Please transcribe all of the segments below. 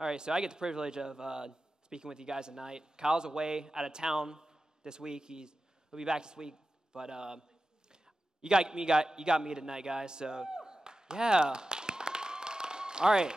All right, so I get the privilege of uh, speaking with you guys tonight. Kyle's away out of town this week. He's he'll be back this week, but uh, you got me got you got me tonight, guys. So yeah. All right.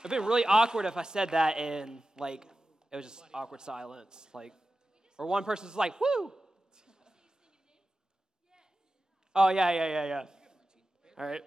It'd been really awkward if I said that and like it was just awkward silence, like, or one person's like, "Woo!" Oh yeah, yeah, yeah, yeah. All right.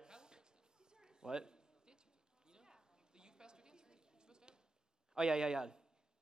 What? Oh yeah, yeah, yeah.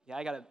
Yeah, I gotta.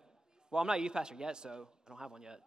Well, I'm not a youth pastor yet, so I don't have one yet.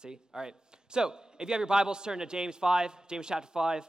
See? All right. So, if you have your Bibles, turn to James 5, James chapter 5.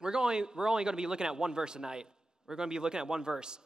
We're going. We're only going to be looking at one verse tonight. We're going to be looking at one verse.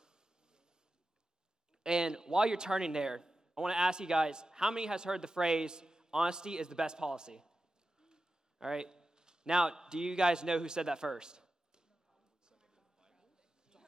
And while you're turning there, I want to ask you guys: How many has heard the phrase "honesty is the best policy"? All right. Now, do you guys know who said that first?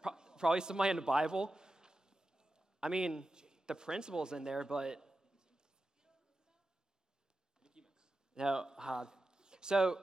Pro- probably somebody in the Bible. I mean, the principle's in there, but no. Uh, so,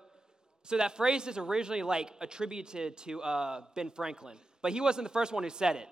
so that phrase is originally like attributed to uh, Ben Franklin, but he wasn't the first one who said it.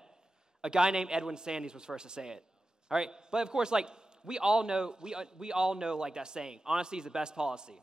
A guy named Edwin Sandys was first to say it. All right, but of course, like we all know, we uh, we all know like that saying, honesty is the best policy.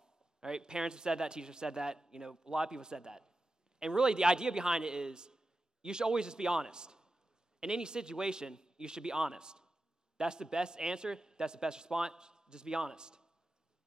All right, parents have said that, teachers have said that, you know, a lot of people said that, and really the idea behind it is, you should always just be honest. In any situation, you should be honest. That's the best answer, that's the best response. Just be honest.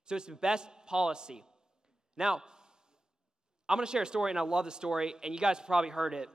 So it's the best policy. Now, I'm going to share a story, and I love the story, and you guys probably heard it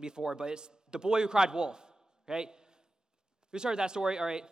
before, but it's the boy who cried wolf, right? Who's heard that story? All right.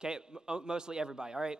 Okay, m- mostly everybody, all right?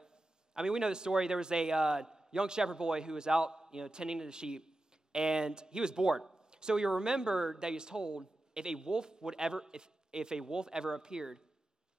I mean, we know the story. There was a uh, young shepherd boy who was out, you know, tending to the sheep, and he was bored. So you remember that he was told if a wolf would ever, if, if a wolf ever appeared,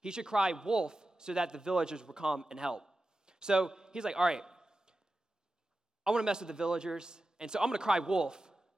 he should cry wolf so that the villagers would come and help. So he's like, all right, I want to mess with the villagers, and so I'm going to cry wolf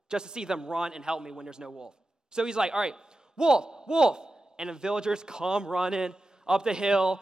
just to see them run and help me when there's no wolf. So he's like, all right, wolf, wolf. And the villagers come running up the hill,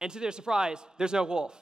and to their surprise, there's no wolf.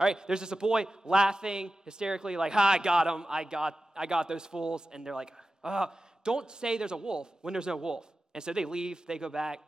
All right, there's just a boy laughing hysterically, like, "Ha, I got him! I got, I got those fools!" And they're like, "Oh, don't say there's a wolf when there's no wolf." And so they leave, they go back,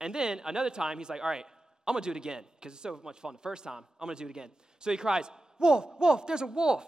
and then another time he's like, "All right, I'm gonna do it again because it's so much fun the first time. I'm gonna do it again." So he cries, "Wolf, wolf! There's a wolf!"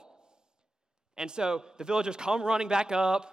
And so the villagers come running back up.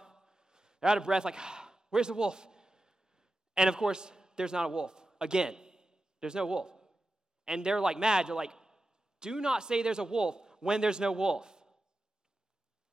They're out of breath, like, ah, "Where's the wolf?" And of course, there's not a wolf again. There's no wolf. And they're like mad. They're like, do not say there's a wolf when there's no wolf.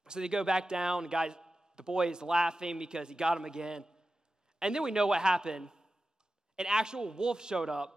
So they go back down. The guy, the boy is laughing because he got him again. And then we know what happened. An actual wolf showed up.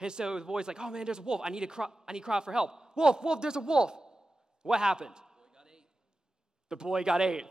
And so the boy's like, oh man, there's a wolf. I need to cry, I need to cry for help. Wolf, wolf, there's a wolf. What happened? The boy got ate.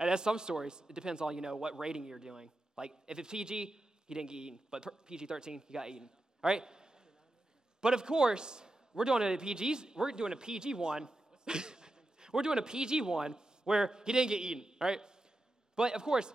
And that's some stories. It depends on, you know, what rating you're doing. Like, if it's PG, he didn't get eaten. But PG 13, he got eaten. All right? But of course, we're doing a PG, we're doing a PG one. we're doing a PG one where he didn't get eaten, all right? But of course,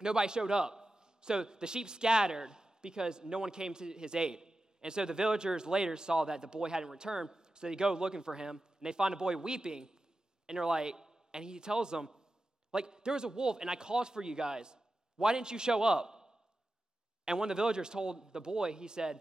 nobody showed up. So the sheep scattered because no one came to his aid. And so the villagers later saw that the boy hadn't returned, so they go looking for him, and they find a boy weeping, and they're like, and he tells them, like, there was a wolf, and I called for you guys. Why didn't you show up? And when the villagers told the boy, he said,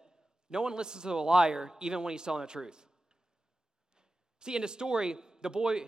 no one listens to a liar, even when he's telling the truth. See, in the story, the boy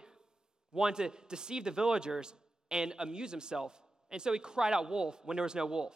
wanted to deceive the villagers and amuse himself. And so he cried out wolf when there was no wolf.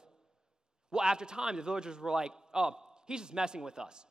Well, after time, the villagers were like, oh, he's just messing with us.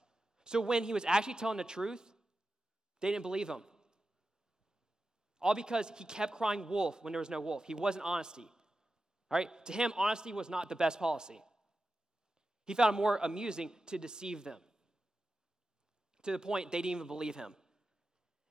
So when he was actually telling the truth, they didn't believe him. All because he kept crying wolf when there was no wolf. He wasn't honesty. All right? To him, honesty was not the best policy. He found it more amusing to deceive them to the point they didn't even believe him.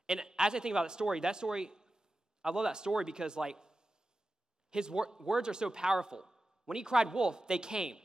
And as I think about that story, that story, I love that story because, like, his wor- words are so powerful. When he cried wolf, they came.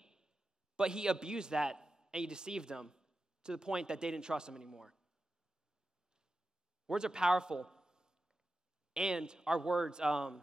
But he abused that and he deceived them to the point that they didn't trust him anymore. Words are powerful, and our words, um,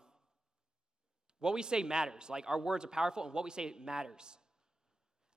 what we say matters. Like, our words are powerful, and what we say matters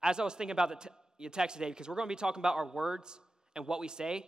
as I was thinking about the, t- the text today, because we're going to be talking about our words and what we say,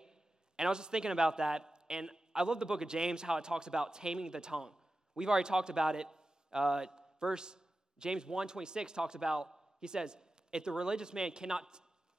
and I was just thinking about that, and I love the book of James, how it talks about taming the tongue. We've already talked about it uh, verse James 1:26 talks about, he says, if the religious man cannot,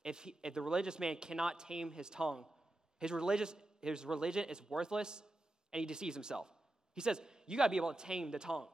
if, he, if the religious man cannot tame his tongue, his, religious, his religion is worthless and he deceives himself. He says, you got to be able to tame the tongue.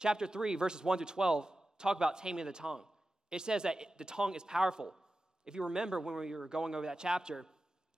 Chapter 3, verses 1 through 12, talk about taming the tongue. It says that the tongue is powerful. If you remember when we were going over that chapter,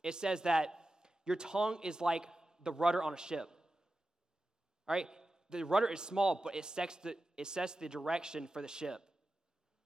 it says that your tongue is like the rudder on a ship. All right? The rudder is small, but it sets the, it sets the direction for the ship.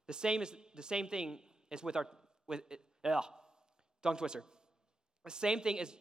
The same is the same thing is with our with ugh, tongue twister. The same thing is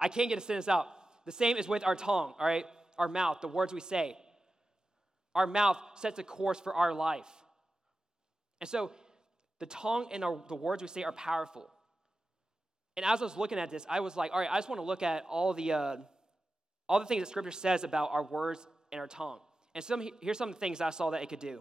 I can't get a sentence out. The same is with our tongue, all right? Our mouth, the words we say. Our mouth sets a course for our life. And so the tongue and our, the words we say are powerful. And as I was looking at this, I was like, all right, I just want to look at all the, uh, all the things that Scripture says about our words and our tongue. And some, here's some of the things I saw that it could do.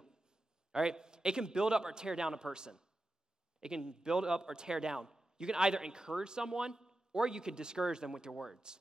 All right? It can build up or tear down a person. It can build up or tear down. You can either encourage someone or you can discourage them with your words.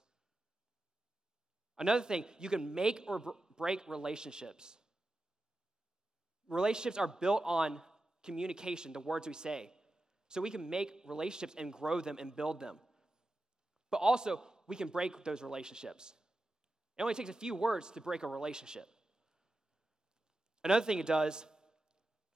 Another thing, you can make or break relationships. Relationships are built on communication, the words we say. So we can make relationships and grow them and build them. But also, we can break those relationships. It only takes a few words to break a relationship. Another thing it does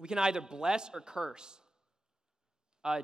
we can either bless or curse. Uh,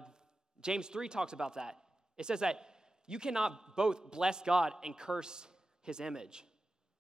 James 3 talks about that. It says that you cannot both bless God and curse his image,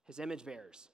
his image bearers.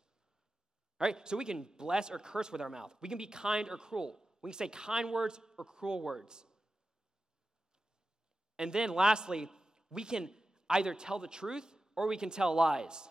All right? So we can bless or curse with our mouth. We can be kind or cruel. We can say kind words or cruel words. And then lastly, we can either tell the truth or we can tell lies.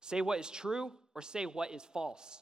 Say what is true or say what is false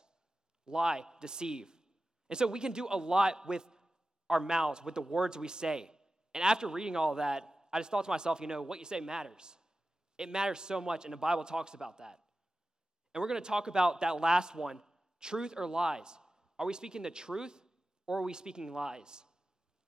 lie, deceive. And so we can do a lot with our mouths, with the words we say. And after reading all that, I just thought to myself, you know, what you say matters. It matters so much, and the Bible talks about that. And we're going to talk about that last one truth or lies. Are we speaking the truth or are we speaking lies?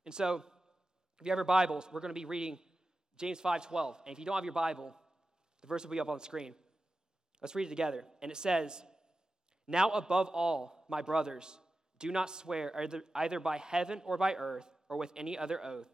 And so, if you have your Bibles, we're going to be reading James 5:12. And if you don't have your Bible, the verse will be up on the screen. Let's read it together. And it says, now, above all, my brothers, do not swear either, either by heaven or by earth or with any other oath.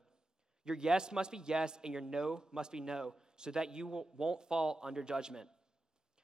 Your yes must be yes and your no must be no, so that you won't fall under judgment.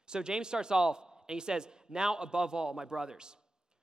So James starts off and he says, Now, above all, my brothers.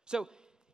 So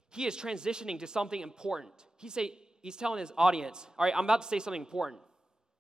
he is transitioning to something important. He say, he's telling his audience, All right, I'm about to say something important.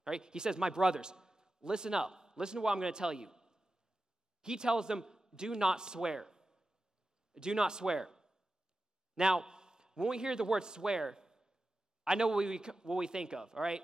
All right, he says, My brothers, listen up. Listen to what I'm going to tell you. He tells them, Do not swear. Do not swear. Now, when we hear the word swear, I know what we, what we think of, all right?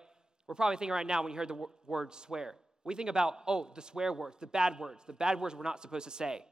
We're probably thinking right now when you hear the word swear. We think about, oh, the swear words, the bad words, the bad words we're not supposed to say.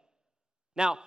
Now,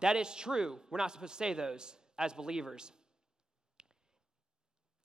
that is true. We're not supposed to say those as believers.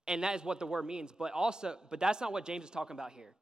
And that is what the word means. But also, but that's not what James is talking about here.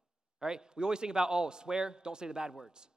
All right? We always think about, oh, swear, don't say the bad words.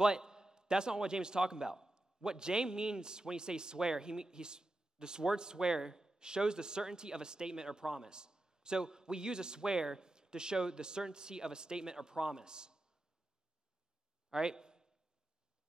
But that's not what James is talking about. What James means when he says swear, he, he's, this word swear shows the certainty of a statement or promise. So we use a swear to show the certainty of a statement or promise. All right?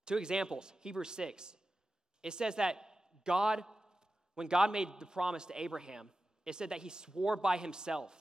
Two examples Hebrews 6. It says that God, when God made the promise to Abraham, it said that he swore by himself.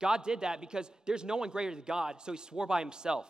God did that because there's no one greater than God, so he swore by himself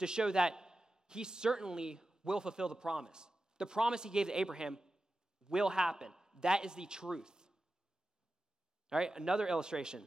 to show that he certainly will fulfill the promise. The promise he gave to Abraham will happen. That is the truth. All right, another illustration.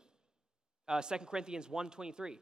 Uh, 2 Corinthians 1.23.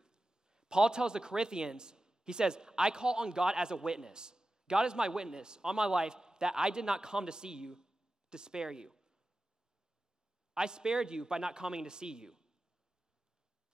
Paul tells the Corinthians, he says, I call on God as a witness. God is my witness on my life that I did not come to see you to spare you. I spared you by not coming to see you.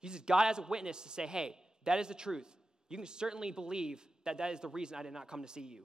He uses God as a witness to say, hey, that is the truth. You can certainly believe that that is the reason I did not come to see you.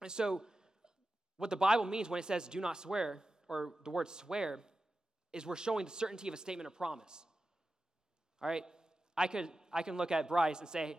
And so, what the Bible means when it says do not swear, or the word swear, is we're showing the certainty of a statement of promise. All right? I could I can look at Bryce and say,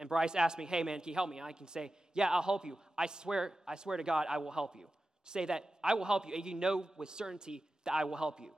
and Bryce asked me, hey man, can you help me? And I can say, yeah, I'll help you. I swear, I swear to God, I will help you. Say that I will help you, and you know with certainty that I will help you.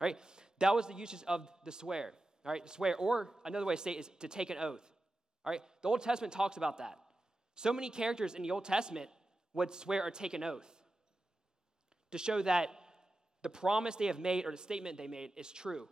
Right? That was the usage of the swear. All right, swear. Or another way to say it is to take an oath. All right? The Old Testament talks about that. So many characters in the Old Testament would swear or take an oath to show that the promise they have made or the statement they made is true.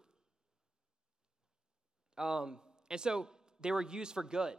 Um, and so they were used for good.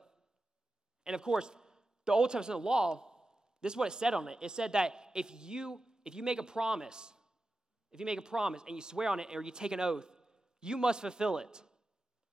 And of course, the Old Testament law, this is what it said on it. It said that if you if you make a promise, if you make a promise and you swear on it or you take an oath, you must fulfill it.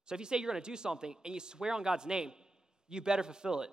So if you say you're going to do something and you swear on God's name, you better fulfill it.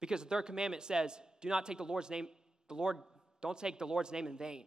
Because the third commandment says, do not take the Lord's name, the Lord, don't take the Lord's name in vain.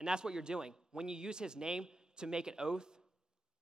And that's what you're doing. When you use his name to make an oath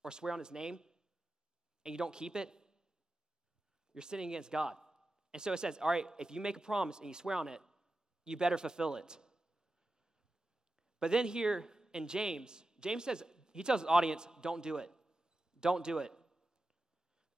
or swear on his name and you don't keep it, you're sinning against God. And so it says, all right, if you make a promise and you swear on it, you better fulfill it. But then here in James, James says, he tells his audience, don't do it. Don't do it.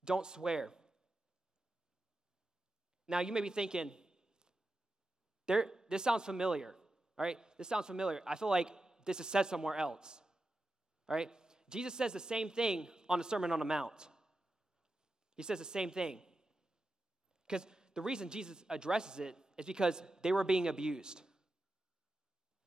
Don't swear. Now, you may be thinking, there, this sounds familiar, all right? This sounds familiar. I feel like this is said somewhere else, all right? Jesus says the same thing on the Sermon on the Mount. He says the same thing. Because the reason Jesus addresses it is because they were being abused.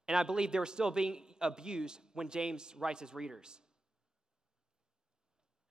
And I believe they were still being abused when James writes his readers.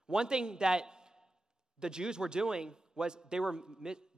One thing that the Jews were doing was they were,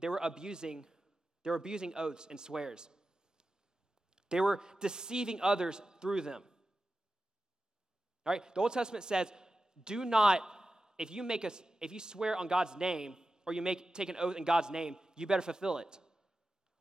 they were abusing they were abusing oaths and swears. They were deceiving others through them. All right, the Old Testament says, do not, if you make a, if you swear on God's name or you make take an oath in God's name, you better fulfill it.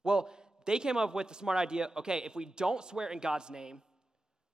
Well, they came up with the smart idea, okay, if we don't swear in God's name,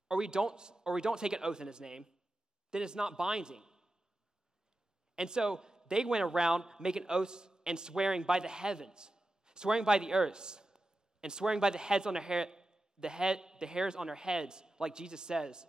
or we don't, or we don't take an oath in his name, then it's not binding. And so they went around making oaths and swearing by the heavens, swearing by the earth, and swearing by the heads on their hair, the head, the hairs on their heads, like Jesus says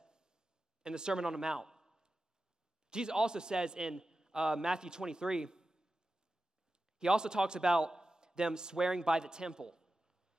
in the Sermon on the Mount. Jesus also says in uh, Matthew 23, he also talks about them swearing by the temple.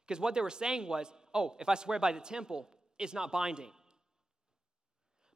Because what they were saying was, oh, if I swear by the temple, it's not binding.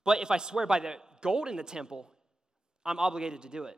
But if I swear by the gold in the temple, I'm obligated to do it.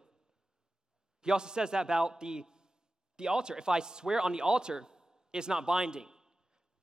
He also says that about the, the altar. If I swear on the altar, it's not binding.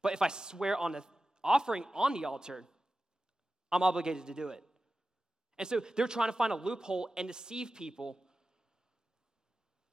But if I swear on the offering on the altar, I'm obligated to do it. And so they're trying to find a loophole and deceive people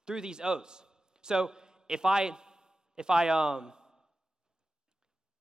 through these oaths. So if I, if I, um,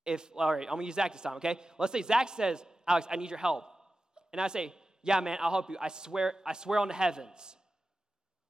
if, all right, I'm gonna use Zach this time, okay? Let's say Zach says, Alex, I need your help. And I say, yeah, man, I'll help you. I swear, I swear on the heavens.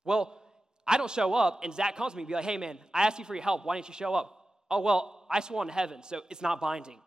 Well, I don't show up, and Zach comes to me and be like, hey, man, I asked you for your help. Why didn't you show up? Oh, well, I swore on the heavens, so it's not binding.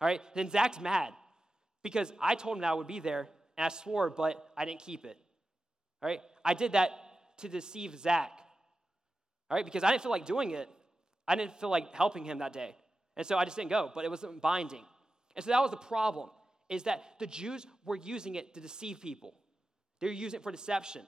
All right? Then Zach's mad because I told him that I would be there, and I swore, but I didn't keep it. All right? I did that to deceive Zach. All right? Because I didn't feel like doing it. I didn't feel like helping him that day. And so I just didn't go, but it wasn't binding. And so that was the problem, is that the Jews were using it to deceive people. They're using it for deception.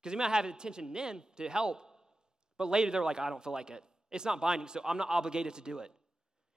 Because they might have intention then to help, but later they're like, I don't feel like it. It's not binding, so I'm not obligated to do it.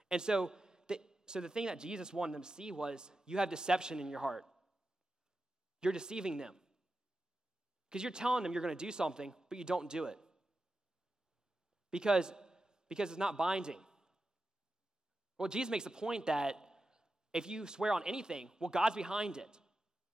And so the, so the thing that Jesus wanted them to see was you have deception in your heart. You're deceiving them. Because you're telling them you're going to do something, but you don't do it. Because, because it's not binding. Well, Jesus makes the point that if you swear on anything, well, God's behind it.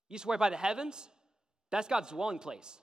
You swear by the heavens, that's God's dwelling place.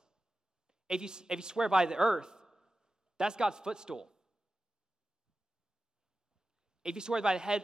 If you, if you swear by the earth, that's God's footstool. If you swear by the head,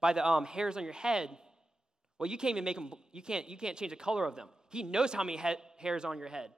by the um, hairs on your head, well, you can't even make them. You can't. You can't change the color of them. He knows how many hairs on your head.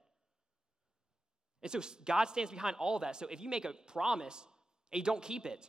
And so God stands behind all that. So if you make a promise and you don't keep it,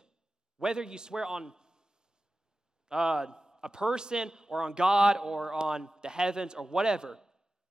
whether you swear on uh, a person or on God or on the heavens or whatever,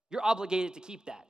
you're obligated to keep that.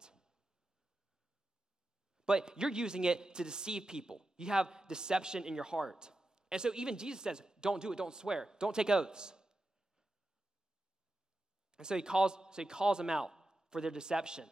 But you're using it to deceive people. You have deception in your heart. And so even Jesus says, don't do it, don't swear, don't take oaths. And so he calls, so he calls them out for their deception.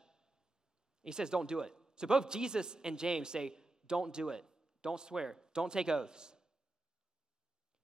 He says, don't do it. So both Jesus and James say, don't do it, don't swear, don't take oaths.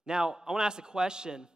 Now, I want to ask a question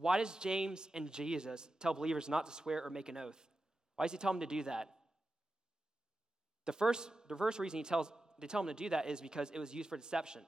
why does James and Jesus tell believers not to swear or make an oath? Why does he tell them to do that? The first, the first reason he tells, they tell them to do that is because it was used for deception.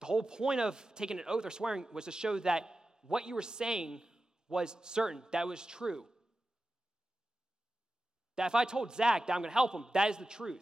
The whole point of taking an oath or swearing was to show that what you were saying was certain, that was true. That if I told Zach that I'm going to help him, that is the truth.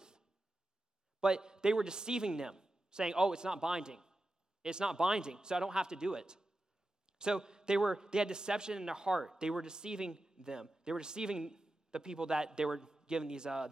But they were deceiving them, saying, oh, it's not binding. It's not binding, so I don't have to do it. So they were they had deception in their heart. They were deceiving them. They were deceiving the people that they were giving these uh,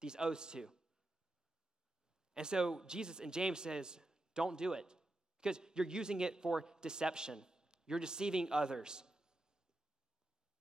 these oaths to. And so Jesus and James says, don't do it because you're using it for deception. You're deceiving others.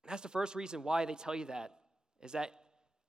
that's the first reason why they tell you that is that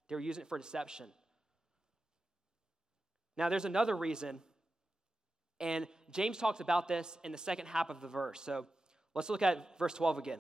they were using it for deception. Now there's another reason and James talks about this in the second half of the verse. So let's look at verse 12 again.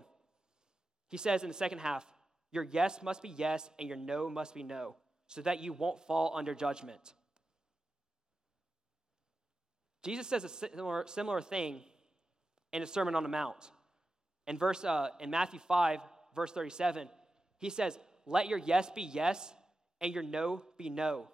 He says in the second half, Your yes must be yes, and your no must be no, so that you won't fall under judgment. Jesus says a similar, similar thing in his Sermon on the Mount. In, verse, uh, in Matthew 5, verse 37, he says, Let your yes be yes, and your no be no.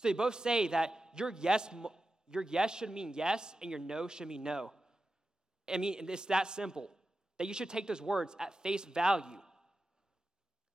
So they both say that your yes your yes should mean yes and your no should mean no. I mean, it's that simple that you should take those words at face value.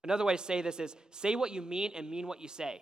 Another way to say this is say what you mean and mean what you say.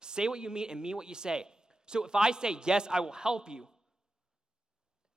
Say what you mean and mean what you say. So if I say, yes, I will help you,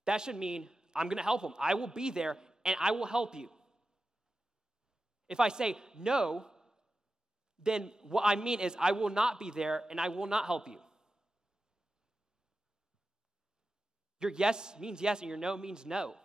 that should mean I'm going to help them. I will be there and I will help you. If I say no, then what I mean is I will not be there and I will not help you. Your yes means yes, and your no means no.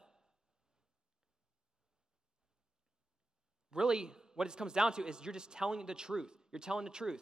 Really, what it comes down to is you're just telling the truth. You're telling the truth.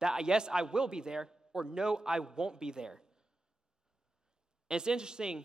That yes, I will be there, or no, I won't be there. And it's interesting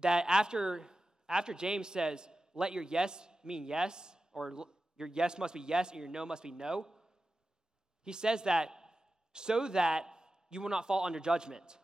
that after, after James says, let your yes mean yes, or your yes must be yes, and your no must be no, he says that so that you will not fall under judgment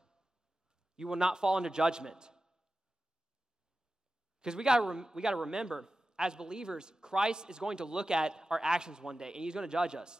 you will not fall into judgment. Because we got we to remember, as believers, Christ is going to look at our actions one day and he's going to judge us.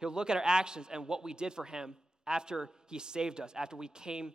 He'll look at our actions and what we did for him after he saved us, after we came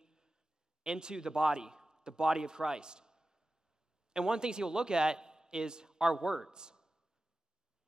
into the body, the body of Christ. And one things he'll look at is our words.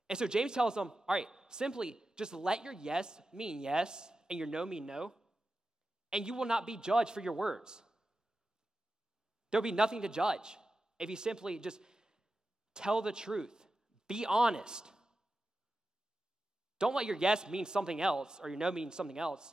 And so James tells them, all right, simply just let your yes mean yes and your no mean no and you will not be judged for your words. There'll be nothing to judge if you simply just tell the truth, be honest. Don't let your yes mean something else or your no mean something else.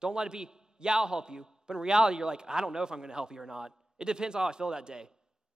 Don't let it be, yeah, I'll help you. But in reality, you're like, I don't know if I'm going to help you or not. It depends on how I feel that day.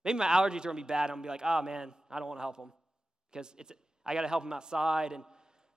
Maybe my allergies are going to be bad. I'm going to be like, oh man, I don't want to help them because it's, I got to help them outside and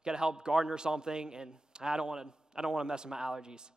got to help garden or something, and I don't want to. I don't want to mess with my allergies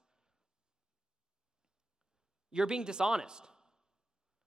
you're being dishonest.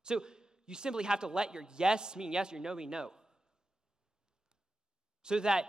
So you simply have to let your yes mean yes, your no mean no. So that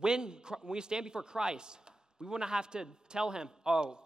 when, when we stand before Christ, we won't have to tell him, oh,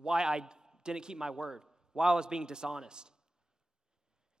why I didn't keep my word, why I was being dishonest.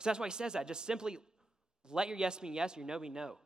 So that's why he says that. Just simply let your yes mean yes, your no mean no.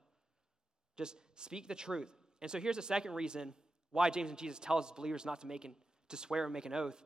Just speak the truth. And so here's the second reason why James and Jesus tells believers not to make an, to swear and make an oath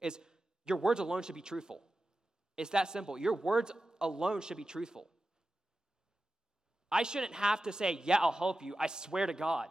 is your words alone should be truthful. It's that simple. Your words alone should be truthful. I shouldn't have to say, Yeah, I'll help you. I swear to God.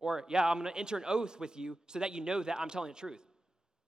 Or, Yeah, I'm going to enter an oath with you so that you know that I'm telling the truth.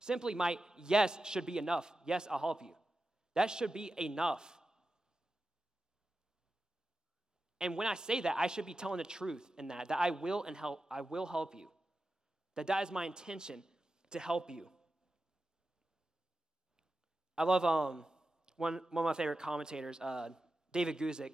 Simply, my yes should be enough. Yes, I'll help you. That should be enough. And when I say that, I should be telling the truth in that, that I will and help, I will help you. That that is my intention to help you. I love um, one, one of my favorite commentators, uh, David Guzik.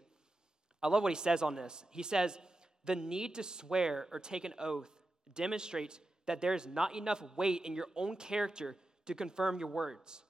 I love what he says on this. He says, The need to swear or take an oath demonstrates that there is not enough weight in your own character to confirm your words.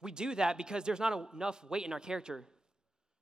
We do that because there's not enough weight in our character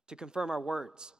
to confirm our words.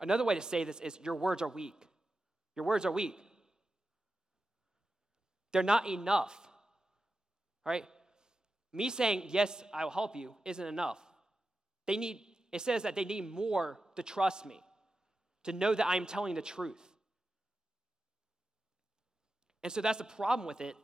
Another way to say this is your words are weak. Your words are weak. They're not enough. All right? Me saying, yes, I will help you, isn't enough. They need it says that they need more to trust me, to know that I am telling the truth. And so that's the problem with it,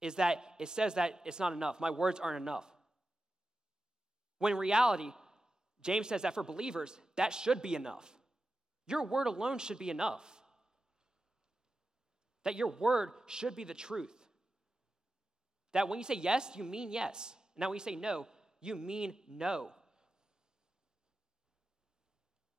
is that it says that it's not enough. My words aren't enough. When in reality, James says that for believers, that should be enough. Your word alone should be enough. That your word should be the truth. That when you say yes, you mean yes. Now, when you say no, you mean no.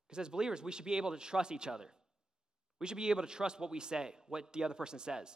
Because as believers, we should be able to trust each other. We should be able to trust what we say, what the other person says.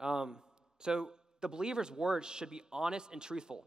Um, so the believer's words should be honest and truthful.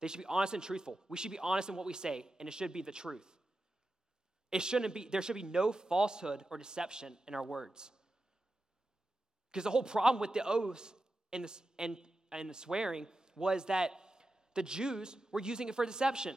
They should be honest and truthful. We should be honest in what we say, and it should be the truth. It shouldn't be, there should be no falsehood or deception in our words. Because the whole problem with the oaths and the, and, and the swearing was that the Jews were using it for deception.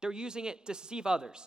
They were using it to deceive others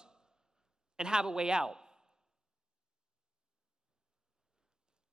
and have a way out.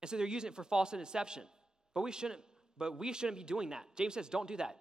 And so they're using it for false and deception. But we shouldn't, but we shouldn't be doing that. James says, don't do that.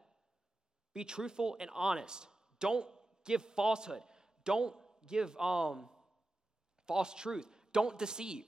Be truthful and honest. Don't give falsehood. Don't give um, false truth. Don't deceive.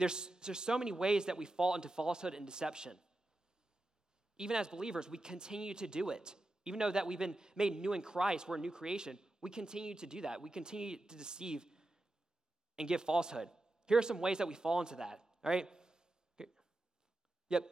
There's, there's so many ways that we fall into falsehood and deception. Even as believers, we continue to do it. Even though that we've been made new in Christ, we're a new creation, we continue to do that. We continue to deceive and give falsehood. Here are some ways that we fall into that. All right? Here. Yep.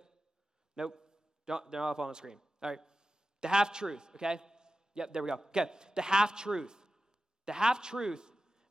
Nope. Don't, they're not up on the screen. All right. The half truth, okay? Yep, there we go. Okay. The half truth. The half truth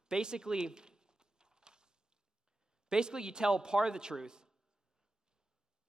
basically basically you tell part of the truth,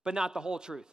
but not the whole truth.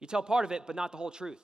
You tell part of it, but not the whole truth.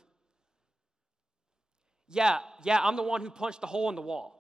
Yeah, yeah, I'm the one who punched the hole in the wall.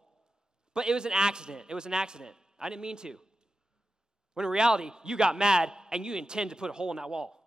But it was an accident. It was an accident. I didn't mean to. When in reality, you got mad and you intend to put a hole in that wall.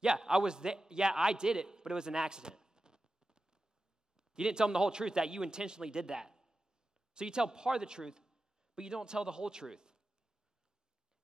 Yeah, I was there. Yeah, I did it, but it was an accident. You didn't tell them the whole truth that you intentionally did that. So you tell part of the truth, but you don't tell the whole truth.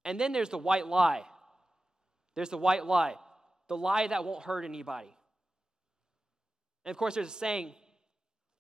And then there's the white lie. There's the white lie, the lie that won't hurt anybody. And of course, there's a saying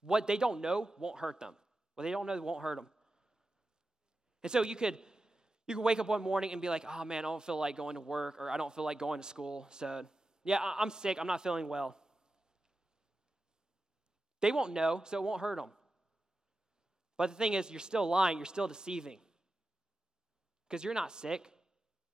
what they don't know won't hurt them. What they don't know won't hurt them. And so you could you could wake up one morning and be like, oh man, I don't feel like going to work or I don't feel like going to school. So, yeah, I'm sick. I'm not feeling well. They won't know, so it won't hurt them. But the thing is, you're still lying, you're still deceiving. Because you're not sick.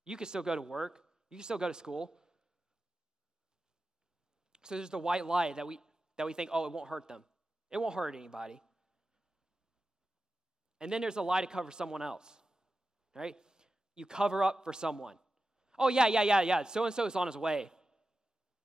You can still go to work, you can still go to school. So there's the white lie that we, that we think, oh, it won't hurt them. It won't hurt anybody. And then there's a lie to cover someone else, right? You cover up for someone. Oh, yeah, yeah, yeah, yeah. So and so is on his way.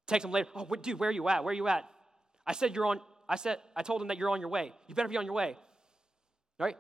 Text him later. Oh, dude, where are you at? Where are you at? I said you're on. I said I told him that you're on your way. You better be on your way. Right?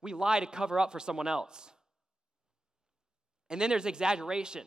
We lie to cover up for someone else. And then there's exaggeration.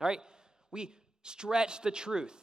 All right? We stretch the truth.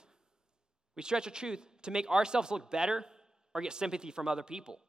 We stretch the truth to make ourselves look better or get sympathy from other people.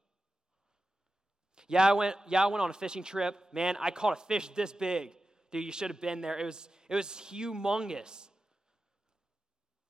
Yeah, I went, yeah, I went on a fishing trip. Man, I caught a fish this big. Dude, you should have been there. It was, it was humongous.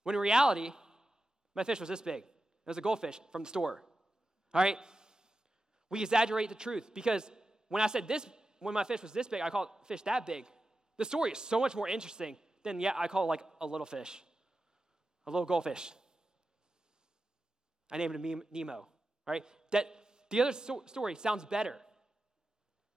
When in reality, my fish was this big. It was a goldfish from the store. All right? We exaggerate the truth because when I said this, when my fish was this big, I called fish that big. The story is so much more interesting than, yeah, I call it like a little fish, a little goldfish. I named him Nemo, right? That the other story sounds better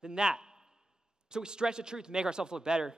than that. So we stretch the truth to make ourselves look better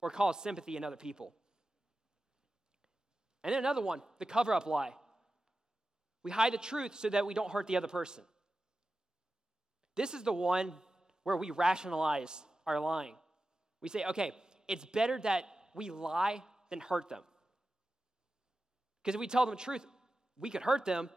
or cause sympathy in other people. And then another one, the cover up lie. We hide the truth so that we don't hurt the other person. This is the one where we rationalize our lying. We say, okay, it's better that we lie than hurt them. Because if we tell them the truth, we could hurt them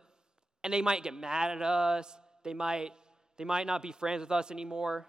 and they might get mad at us. They might, they might not be friends with us anymore.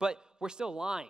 But we're still lying.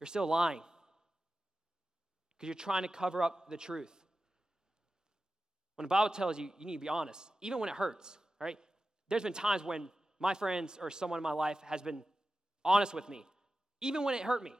You're still lying because you're trying to cover up the truth. When the Bible tells you, you need to be honest, even when it hurts, right? There's been times when my friends or someone in my life has been honest with me, even when it hurt me.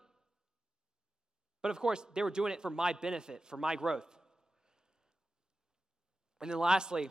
But of course, they were doing it for my benefit, for my growth. And then lastly,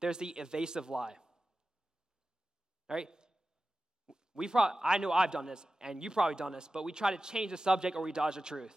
there's the evasive lie. Right? We probably, I know I've done this, and you've probably done this, but we try to change the subject or we dodge the truth.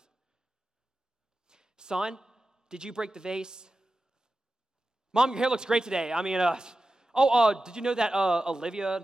Son, did you break the vase? Mom, your hair looks great today. I mean, uh, oh, uh, did you know that uh, Olivia,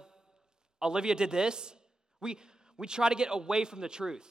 Olivia did this? We, we try to get away from the truth.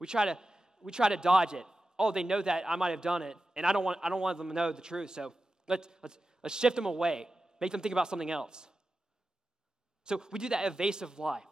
We try to, we try to dodge it. Oh, they know that I might have done it, and I don't want, I don't want them to know the truth. So let's, let's, let's shift them away, make them think about something else. So we do that evasive lie.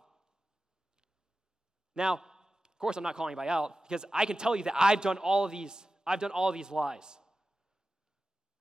Now, of course, I'm not calling anybody out because I can tell you that I've done all of these. I've done all of these lies.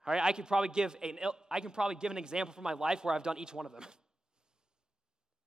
All right, I could probably give an I can probably give an example from my life where I've done each one of them.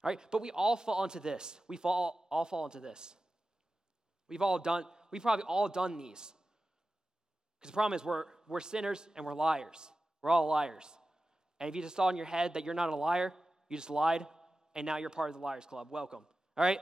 All right, but we all fall into this. We fall all fall into this. We've all done, we've probably all done these. Because the problem is we're, we're sinners and we're liars. We're all liars. And if you just thought in your head that you're not a liar, you just lied, and now you're part of the Liars Club. Welcome. All right?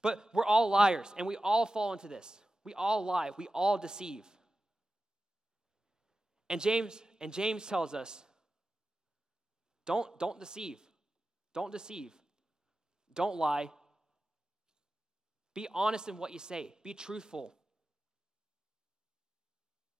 But we're all liars, and we all fall into this. We all lie. We all deceive. And James, and James tells us, don't, don't deceive. Don't deceive. Don't lie. Be honest in what you say, be truthful.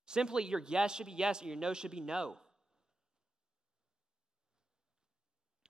Simply, your yes should be yes and your no should be no.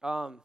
Um,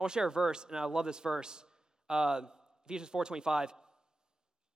I want to share a verse, and I love this verse. Uh, Ephesians 4.25.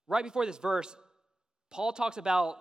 Right before this verse, Paul talks about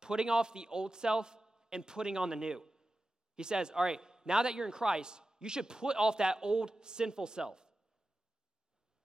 putting off the old self and putting on the new. He says, all right, now that you're in Christ, you should put off that old sinful self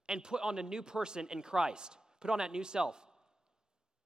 and put on a new person in Christ. Put on that new self,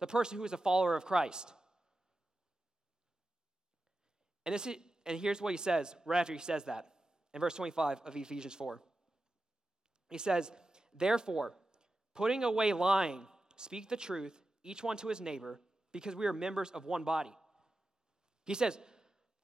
the person who is a follower of Christ. And, this is, and here's what he says right after he says that in verse 25 of Ephesians 4. He says, Therefore, putting away lying, speak the truth, each one to his neighbor, because we are members of one body. He says,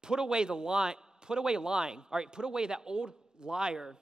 put away the lie, put away lying. All right, put away that old liar,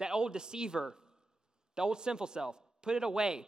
that old deceiver, the old sinful self, put it away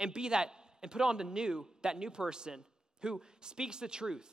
and be that and put on the new, that new person who speaks the truth.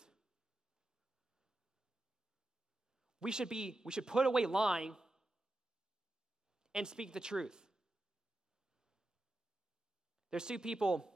We should be we should put away lying and speak the truth. There's two people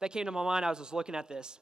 that came to my mind I was just looking at this.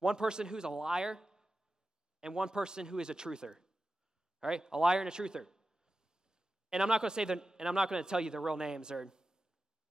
One person who's a liar and one person who is a truther. All right? A liar and a truther. And I'm not going to say the, and I'm not going to tell you the real names or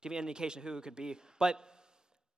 give you an indication who it could be. But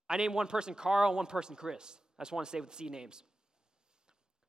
I named one person Carl, one person Chris. I just want to stay with the C names.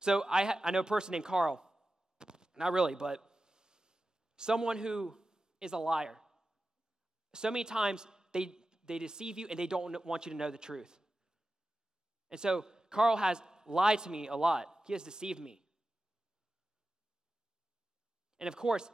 So I, ha- I know a person named Carl. Not really, but someone who is a liar. So many times they, they deceive you and they don't want you to know the truth. And so Carl has lied to me a lot, he has deceived me. And of course,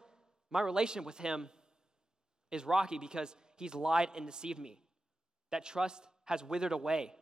my relationship with him is rocky because he's lied and deceived me. That trust has withered away.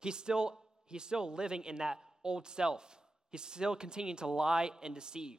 He's still, he's still living in that old self. He's still continuing to lie and deceive.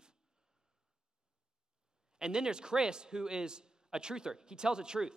And then there's Chris, who is a truther. He tells the truth.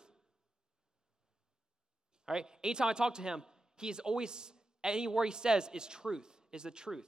All right? Anytime I talk to him, he's always, any word he says is truth, is the truth.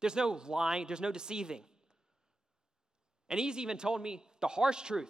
There's no lying, there's no deceiving. And he's even told me the harsh truth.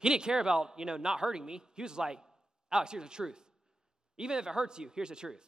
He didn't care about, you know, not hurting me. He was like, Alex, here's the truth. Even if it hurts you, here's the truth.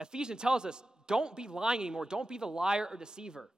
Ephesians tells us don't be lying anymore. Don't be the liar or deceiver.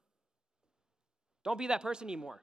Don't be that person anymore.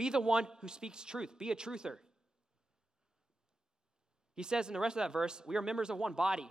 Be the one who speaks truth. Be a truther. He says in the rest of that verse, we are members of one body.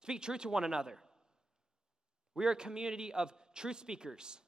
Speak truth to one another. We are a community of truth speakers.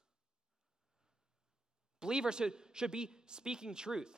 Believers should, should be speaking truth,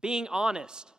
being honest.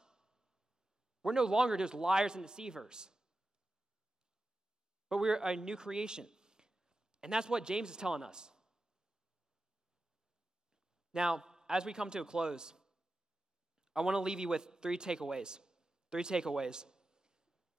We're no longer just liars and deceivers, but we're a new creation. And that's what James is telling us. Now, as we come to a close, I want to leave you with three takeaways. Three takeaways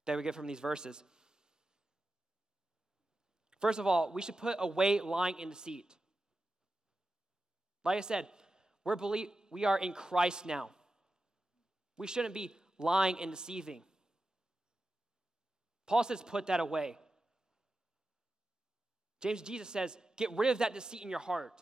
that we get from these verses. First of all, we should put away lying and deceit. Like I said, we're believe, we are in Christ now. We shouldn't be lying and deceiving. Paul says, put that away. James, Jesus says, get rid of that deceit in your heart.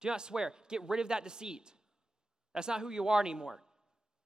Do not swear. Get rid of that deceit. That's not who you are anymore.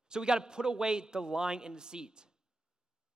So we got to put away the lying and deceit,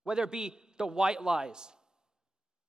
whether it be the white lies,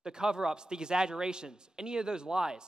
the cover ups, the exaggerations, any of those lies,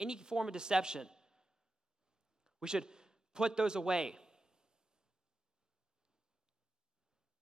any form of deception. We should put those away.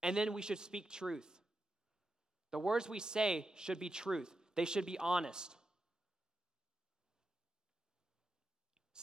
And then we should speak truth. The words we say should be truth, they should be honest.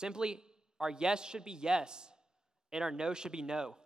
Simply, our yes should be yes, and our no should be no.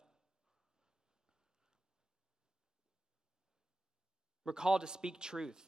We're called to speak truth.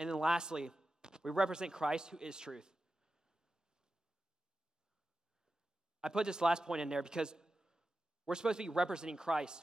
And then lastly, we represent Christ who is truth. I put this last point in there because we're supposed to be representing Christ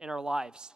in our lives,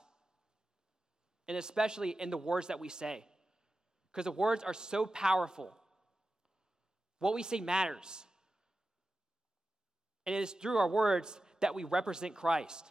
and especially in the words that we say, because the words are so powerful. What we say matters. And it is through our words that we represent Christ.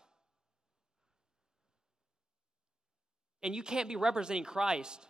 And you can't be representing Christ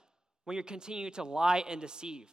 when you're continuing to lie and deceive.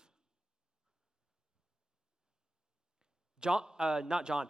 John, uh, not John,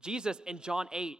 Jesus in John 8,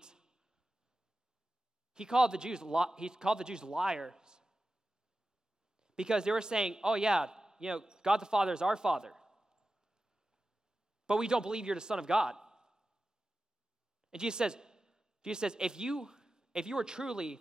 he called the Jews, he called the Jews liars because they were saying, oh, yeah, you know, God the Father is our Father, but we don't believe you're the Son of God. And Jesus says, Jesus says, if you, if you were truly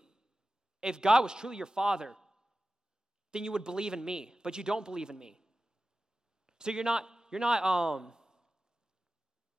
if God was truly your father, then you would believe in me, but you don't believe in me. So you're not, you're not, um,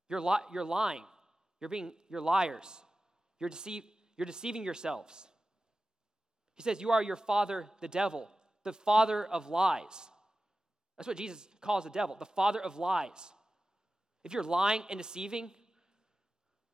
you're, li- you're lying. You're being, you're liars. You're, deceive, you're deceiving yourselves. He says, You are your father, the devil, the father of lies. That's what Jesus calls the devil, the father of lies. If you're lying and deceiving,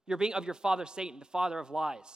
you're being of your father, Satan, the father of lies.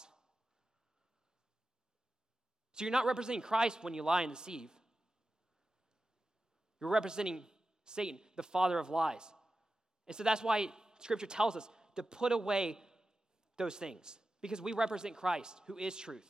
So you're not representing Christ when you lie and deceive. You're representing Satan, the father of lies. And so that's why Scripture tells us to put away those things, because we represent Christ, who is truth.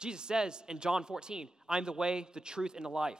Jesus says in John 14, I am the way, the truth, and the life.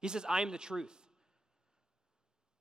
He says, I am the truth.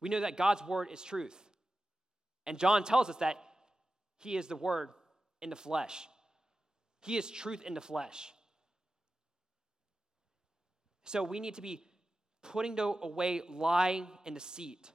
We know that God's word is truth. And John tells us that he is the word in the flesh. He is truth in the flesh. So we need to be putting away lying and deceit,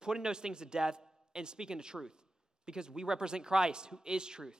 putting those things to death and speaking the truth because we represent Christ, who is truth.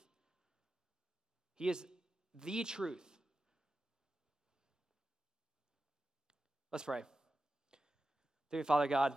He is the truth. Let's pray. Dear Father God,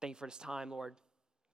thank you for this time, Lord.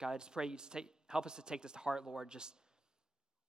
God, I just pray you just take, help us to take this to heart, Lord, just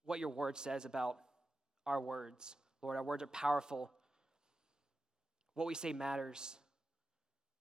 what your word says about our words. Lord, our words are powerful what we say matters.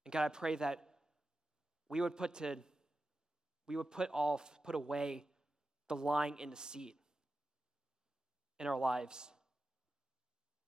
And God, I pray that we would put to we would put off, put away the lying and deceit in our lives.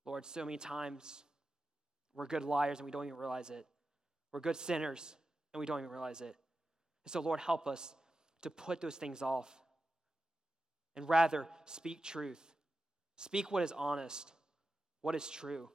Lord, so many times we're good liars and we don't even realize it. We're good sinners and we don't even realize it. And so, Lord, help us to put those things off and rather speak truth. Speak what is honest, what is true.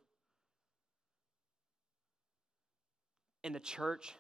in the church,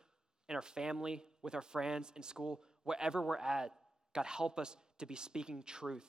in our family, with our friends, in school, wherever we're at, God, help us to be speaking truth.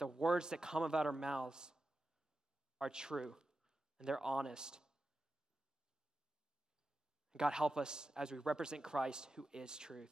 The words that come about our mouths are true and they're honest. God, help us as we represent Christ who is truth.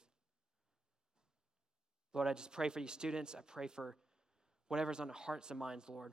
Lord, I just pray for these students. I pray for whatever's on their hearts and minds, Lord.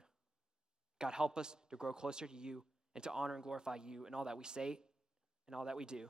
God, help us to grow closer to you and to honor and glorify you in all that we say and all that we do.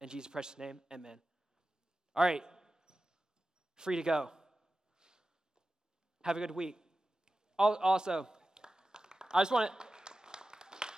In Jesus' precious name, amen. All right, free to go. Have a good week. Also, I just want to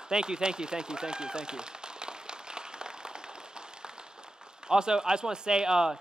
thank you, thank you, thank you, thank you, thank you. Also, I just want to say uh,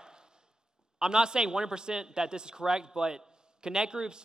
I'm not saying 100% that this is correct, but connect groups,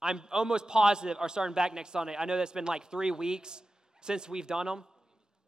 I'm almost positive, are starting back next Sunday. I know that's been like three weeks since we've done them.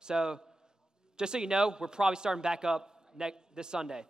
So just so you know, we're probably starting back up next, this Sunday.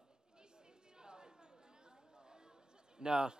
No.